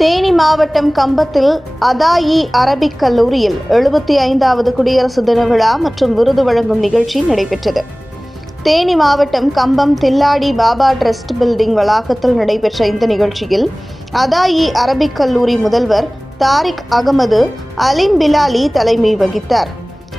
தேனி மாவட்டம் கம்பத்தில் அதாயி அரபிக் கல்லூரியில் எழுபத்தி ஐந்தாவது குடியரசு தின விழா மற்றும் விருது வழங்கும் நிகழ்ச்சி நடைபெற்றது. தேனி மாவட்டம் கம்பம் தில்லாடி பாபா ட்ரஸ்ட் பில்டிங் வளாகத்தில் நடைபெற்ற இந்த நிகழ்ச்சியில் அதாயி அரபிக் கல்லூரி முதல்வர் தாரிக் அகமது அலிம் பிலாலி தலைமை வகித்தார்.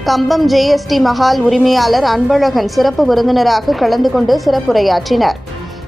கம்பம் ஜேஎஸ்டி மஹால் உரிமையாளர் அன்பழகன் சிறப்பு விருந்தினராக கலந்து கொண்டு சிறப்புரையாற்றினார்.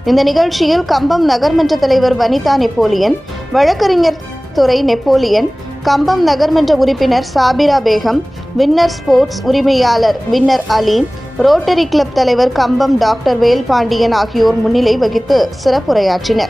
இந்த நிகழ்ச்சியில் கம்பம் நகர்மன்ற தலைவர் வனிதா நெப்போலியன் வழக்கறிஞர் துறை நெப்போலியன் கம்பம் நகர்மன்ற உறுப்பினர் சாபிரா பேகம் வின்னர் ஸ்போர்ட்ஸ் உரிமையாளர் வின்னர் அலீம் ரோட்டரி கிளப் தலைவர் கம்பம் டாக்டர் வேல்பாண்டியன் ஆகியோர் முன்னிலை வகித்து சிறப்புரையாற்றினர்.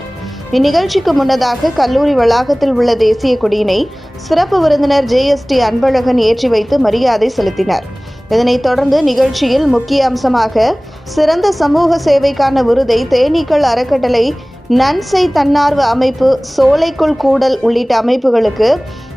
இந்நிகழ்ச்சிக்கு முன்னதாக கல்லூரி வளாகத்தில் உள்ள தேசிய கொடியினை சிறப்பு விருந்தினர் ஜேஎஸ்டி அன்பழகன் ஏற்றி வைத்து மரியாதை செலுத்தினார். இதனைத் தொடர்ந்து நிகழ்ச்சியில் முக்கிய அம்சமாக சிறந்த சமூக சேவைக்கான விருதை தேனீக்கள் அறக்கட்டளை நன்சை தன்னார்வ அமைப்பு சோலைக்குள் கூடல் உள்ளிட்ட அமைப்புகளுக்கு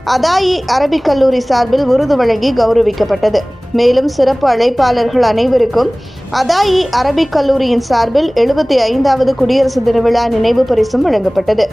அதாயி அரபிக் கல்லூரி சார்பில் விருது வழங்கி கௌரவிக்கப்பட்டது. மேலும் சிறப்பு அழைப்பாளர்கள் அனைவருக்கும் அதாயி அரபிக் கல்லூரியின் சார்பில் எழுபத்தி ஐந்தாவது குடியரசு தின விழா நினைவு பரிசும் வழங்கப்பட்டது.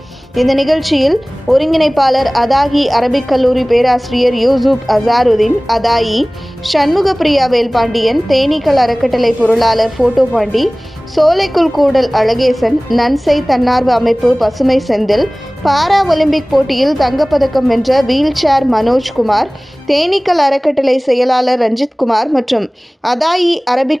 இந்த நிகழ்ச்சியில் ஒருங்கிணைப்பாளர் அதாகி அரபிக் கல்லூரி பேராசிரியர் யூசுப் அசாருதீன் அதாயி சண்முகப்பிரியா வேல்பாண்டியன் தேனீக்கள் அறக்கட்டளை பொருளாளர் போட்டோ பாண்டி சோலைக்குள் கூடல் அழகேசன் நன்சை தன்னார்வ அமைப்பு பசுமை செந்தில் பாரா ஒலிம்பிக் போட்டியில் தங்கப்பதக்கம் வென்ற வீல் சேர் மனோஜ்குமார் தேனீக்கள் அறக்கட்டளை செயலாளர் ரஞ்சித் குமார் மற்றும் அதாயி அரபிக்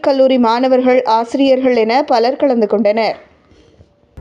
கல்லூரி மாணவர்கள் ஆசிரியர்கள் என பலர் கலந்து கொண்டனர்.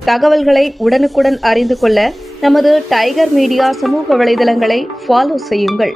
தகவல்களை உடனுக்குடன் அறிந்து கொள்ள நமது டைகர் மீடியா சமூக வலைதளங்களை ஃபாலோ செய்யுங்கள்.